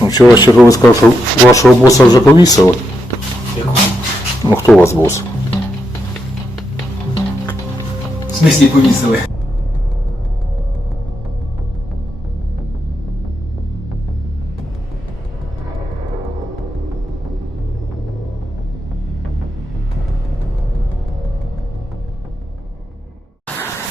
Ну, вчора черговий сказав, що вашого боса вже повісили. Ну хто у вас бос? В смислі повісили?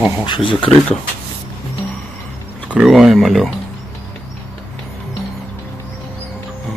Ого, щось закрито. Відкриваємо, алло.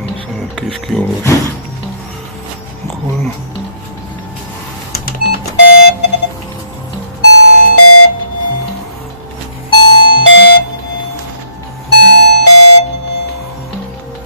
Це Київський область. Прикольно.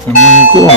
Нема нікого.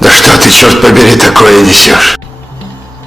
Да что ты, черт побери, такое несешь?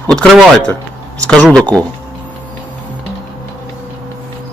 Відкривайте. Скажу до кого.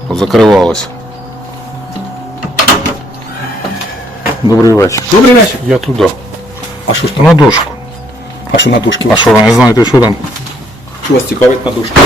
От Закривалося. Добрий вечір. Добрий вечір. Я туди. А що ж На дошку. А що на дужки? А що, ви не знаєте, що там? Що вас цікавить на дужки?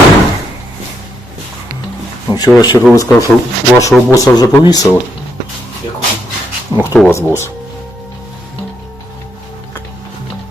Ну, вчора черговий сказав, що вашого боса вже повісили. Якого? Ну хто у вас бос?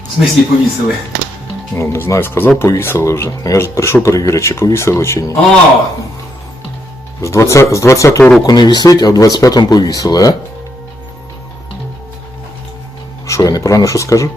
В смислі повісили? Ну, не знаю, сказав, повісили вже. Ну, я ж прийшов перевірити, чи повісили, чи ні. А, З 20 з 20-го року не вісить, а в 25-му повісили, а? Що, я неправильно що скажу?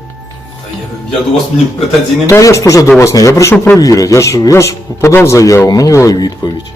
та я, я до вас мені претензій не Та я ж теж до вас не. Я прийшов провірити. Я ж, я ж подав заяву, мені дали відповідь.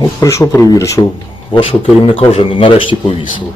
От прийшов провірити, що вашого керівника вже нарешті повісили.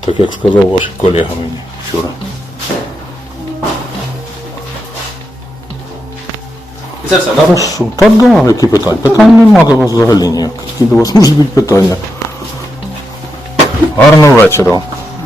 Так як сказав ваш колега мені вчора. Це все, так? Хорошо. Та да, які питання? Питань нема до вас взагалі ніяких. Які до вас можуть бути питання. Гарного вечора.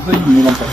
Взаємно так.